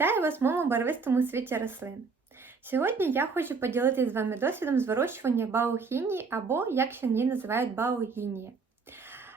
Вітаю вас в моєму барвистому світі рослин. Сьогодні я хочу поділитися з вами досвідом з вирощування баухінії або, як ще її називають, баогінія.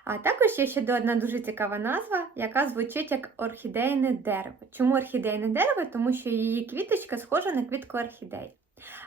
А також є ще одна дуже цікава назва, яка звучить як орхідейне дерево. Чому орхідейне дерево? Тому що її квіточка схожа на квітку орхідеї.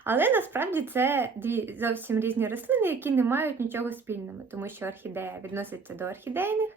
Але насправді це дві зовсім різні рослини, які не мають нічого спільного, тому що орхідея відноситься до орхідейних,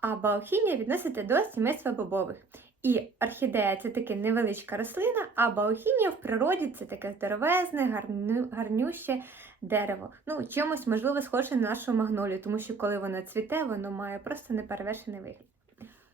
а баохінія відноситься до сімейства бобових. І орхідея це таке невеличка рослина, а баохінія в природі це таке здоровезне, гарню, гарнюще дерево. Ну, чимось, можливо, схоже на нашу магнолію, тому що коли воно цвіте, воно має просто неперевершений вигляд.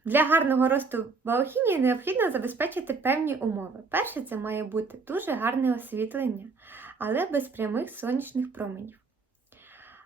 Для гарного росту баохінії необхідно забезпечити певні умови. Перше, це має бути дуже гарне освітлення, але без прямих сонячних променів.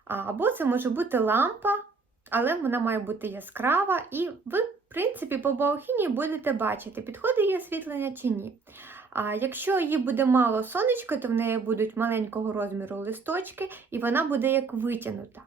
Або це може бути лампа, але вона має бути яскрава, і ви, принципі, по балхіні будете бачити, підходить її освітлення чи ні. А якщо її буде мало сонечка, то в неї будуть маленького розміру листочки, і вона буде як витягнута.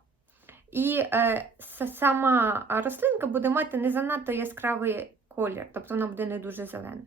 І е, сама рослинка буде мати не занадто яскравий колір, тобто вона буде не дуже зелена.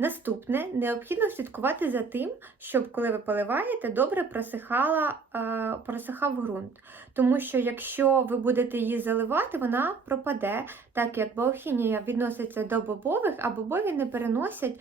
Наступне, необхідно слідкувати за тим, щоб коли ви поливаєте, добре просихала, е, просихав ґрунт. Тому що якщо ви будете її заливати, вона пропаде, так як баохінія відноситься до бобових, а бобові не переносять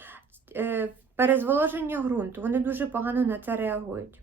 е, перезволоження ґрунту. Вони дуже погано на це реагують.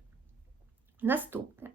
Наступне.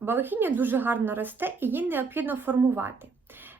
Баохінія дуже гарно росте і її необхідно формувати.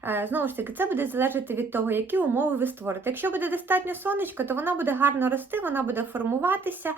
Е, знову ж таки, це буде залежати від того, які умови ви створите. Якщо буде достатньо сонечка, то вона буде гарно рости, вона буде формуватися,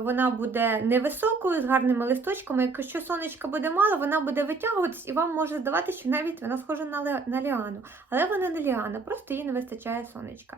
вона буде невисокою, з гарними листочками. Якщо сонечка буде мало, вона буде витягуватись, і вам може здаватися, що навіть вона схожа на ліану. Але вона не ліана, просто їй не вистачає сонечка.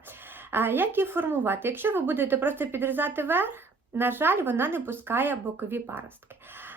Як її формувати? Якщо ви будете просто підрізати верх, на жаль, вона не пускає бокові паростки.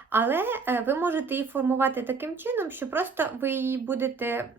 Але е, ви можете її формувати таким чином, що просто ви її будете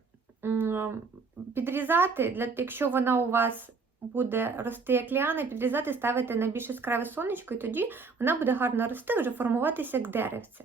підрізати, для, якщо вона у вас буде рости як ліана, підрізати, ставити на більш яскраве сонечко, і тоді вона буде гарно рости, вже формуватися як деревце.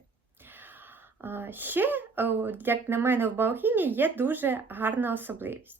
Ще, як на мене, в Баохіні є дуже гарна особливість.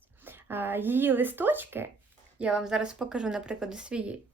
Її листочки, я вам зараз покажу, наприклад, своєї.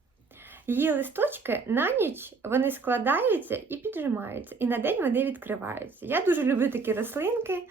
Її листочки на ніч вони складаються і піджимаються, і на день вони відкриваються. Я дуже люблю такі рослинки,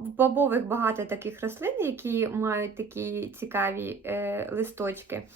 бобових багато таких рослин, які мають такі цікаві е, листочки.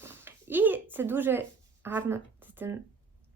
І це дуже гарно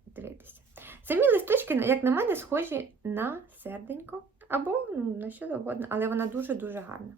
дивитися. Самі листочки, як на мене, схожі на серденько або ну, на що завгодно, але вона дуже-дуже гарна.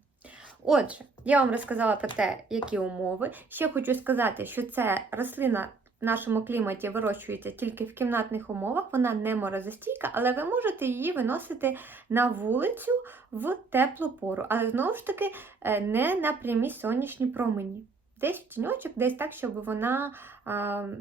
Отже, я вам розказала про те, які умови. Ще хочу сказати, що це рослина в нашому кліматі вирощується тільки в кімнатних умовах, вона не морозостійка, але ви можете її виносити на вулицю в теплу пору. Але знову ж таки е, не на прямі сонячні промені. Десь в тіньочок, десь так, щоб вона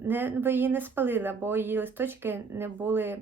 не, ви її не спалили, бо її листочки не були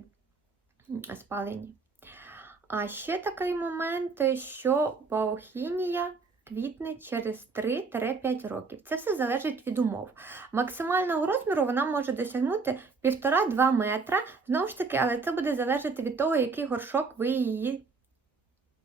спалені. А ще такий момент, що баохінія квітне через 3-5 років. Це все залежить від умов. Максимального розміру вона може досягнути 1,5-2 метра. Знову ж таки, але це буде залежати від того, який горшок ви її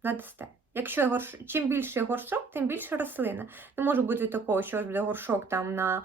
надасте. Якщо горш... чим більше горшок, тим більше рослина. Не може бути такого, що у вас буде горшок там на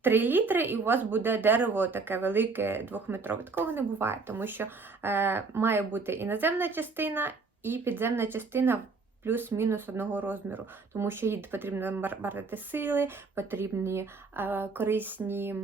3 літри, і у вас буде дерево таке велике, двохметрове. Такого не буває, тому що е, має бути і наземна частина, і підземна частина плюс-мінус одного розміру, тому що їй потрібно барити сили, потрібні е, корисні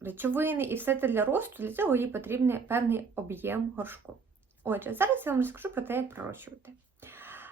речовини, і все це для росту, для цього їй потрібен певний об'єм горшку. Отже, зараз я вам розкажу про те, як пророщувати.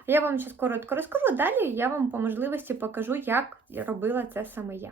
Я вам зараз коротко розкажу, далі я вам по можливості покажу, як робила це саме я.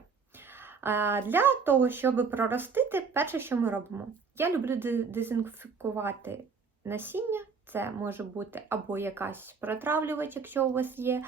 Для того, щоб проростити, перше, що ми робимо, я люблю дезінфікувати насіння це може бути або якась протравлювач, якщо у вас є,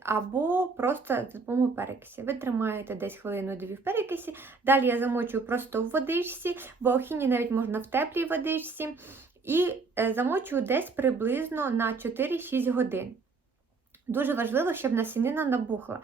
або просто за допомогою перекисі. Ви тримаєте десь хвилину-дві в перекисі. Далі я замочую просто в водичці, бо охіні навіть можна в теплій водичці. І е, замочую десь приблизно на 4-6 годин. Дуже важливо, щоб насінина набухла.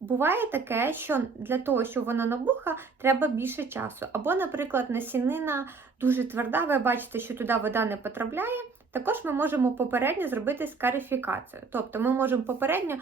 Буває таке, що для того, щоб вона набухла, треба більше часу. Або, наприклад, насінина дуже тверда, ви бачите, що туди вода не потрапляє, Також ми можемо попередньо зробити скарифікацію. Тобто ми можемо попередньо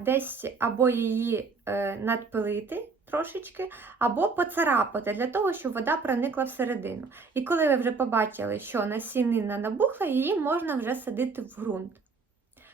десь або її е, надпилити трошечки, або поцарапати для того, щоб вода проникла всередину. І коли ви вже побачили, що насінина набухла, її можна вже садити в ґрунт.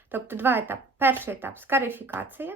Тобто два етапи. Перший етап скарифікація.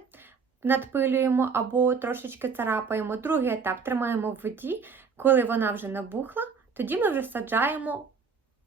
Надпилюємо або трошечки царапаємо. Другий етап тримаємо в воді. Коли вона вже набухла, тоді ми вже саджаємо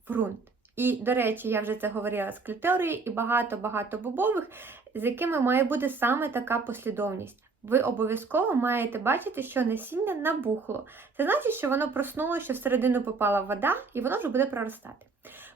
в ґрунт. І, до речі, я вже це говорила з клітерою і багато-багато бобових, з якими має бути саме така послідовність. Ви обов'язково маєте бачити, що насіння набухло. Це значить, що воно проснуло, що всередину попала вода, і воно вже буде проростати.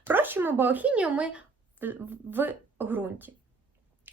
Прощимо баохінію ми в ґрунті.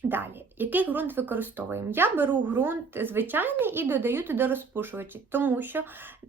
Далі, який ґрунт використовуємо? Я беру ґрунт звичайний і додаю туди розпушувачі, тому що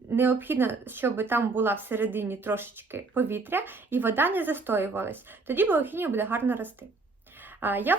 необхідно, щоб там була всередині трошечки повітря і вода не застоювалась. Тоді баохінія буде гарно рости. Я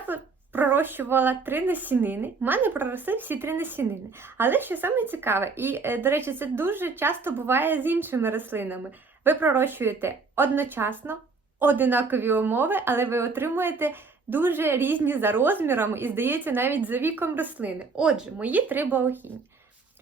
пророщувала три насінини. У мене проросли всі три насінини. Але що саме цікаве, і, е, до речі, це дуже часто буває з іншими рослинами. Ви пророщуєте одночасно одинакові умови, але ви отримуєте дуже різні за розмірами і, здається, навіть за віком рослини. Отже, мої три баохіні.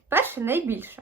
Перша найбільша.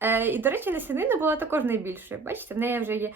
Е, і, до речі, насінина була також найбільшою. Бачите, в неї вже є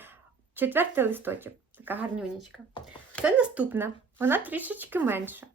четвертий листочок, така гарнюнічка. Це наступна, вона трішечки менша.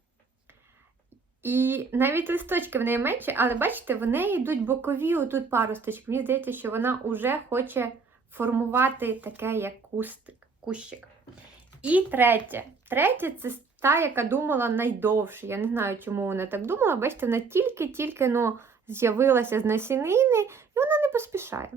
І навіть листочки в неї менші, але бачите, в неї йдуть бокові отут паросточки. Мені здається, що вона вже хоче формувати таке, як кустик, кущик. І третє. Третє це та, яка думала найдовше. Я не знаю, чому вона так думала. Бачите, вона тільки-тільки ну, з'явилася з насінини, і вона не поспішає.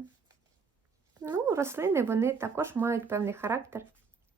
Ну, рослини вони також мають певний характер,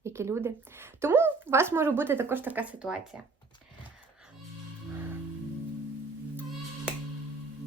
як і люди. Тому у вас може бути також така ситуація.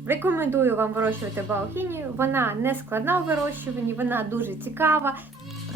Рекомендую вам вирощувати баохінію. Вона не складна у вирощуванні, вона дуже цікава.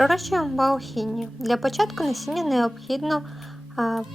Пророщуємо баохінію. Для початку насіння необхідно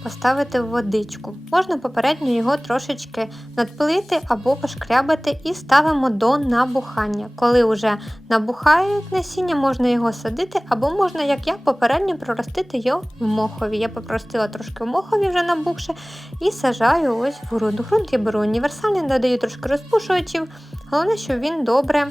поставити в водичку. Можна попередньо його трошечки надпилити або пошкрябати і ставимо до набухання. Коли вже набухає насіння, можна його садити, або можна, як я, попередньо проростити його в мохові. Я попростила трошки в мохові вже набухше і сажаю ось в ґрунт. Грунт я беру універсальний, додаю трошки розпушувачів. Головне, щоб він добре,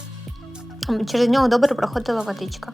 через нього добре проходила водичка.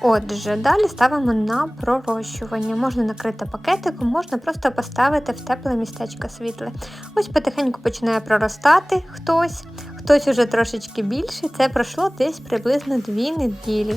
Отже, далі ставимо на пророщування. Можна накрити пакетиком, можна просто поставити в тепле містечко світле. Ось потихеньку починає проростати хтось, хтось уже трошечки більше. Це пройшло десь приблизно 2 неділі.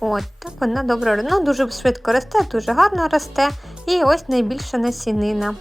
От, так вона добре ну, дуже швидко росте, дуже гарно росте. І ось найбільша насінина.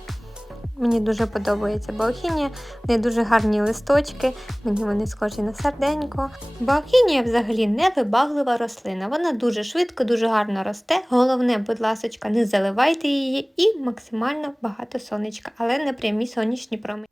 Мені дуже подобається баохінія, в неї дуже гарні листочки, мені вони схожі на серденько. Баохінія взагалі невибаглива рослина. Вона дуже швидко, дуже гарно росте. Головне, будь ласочка, не заливайте її і максимально багато сонечка, але не прямі сонячні промені.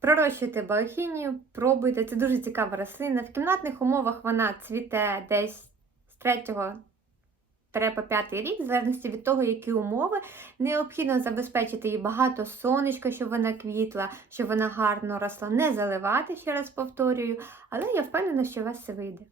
Пророщуйте баохінію, пробуйте, це дуже цікава рослина. В кімнатних умовах вона цвіте десь з 3 по 5 рік, в залежності від того, які умови. Необхідно забезпечити їй багато сонечка, щоб вона квітла, щоб вона гарно росла, не заливати, ще раз повторюю, але я впевнена, що у вас все вийде.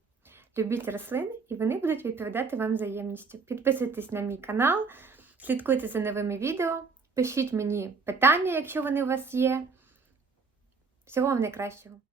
Любіть рослини, і вони будуть відповідати вам взаємністю. Підписуйтесь на мій канал, слідкуйте за новими відео, пишіть мені питання, якщо вони у вас є. Всього вам найкращого!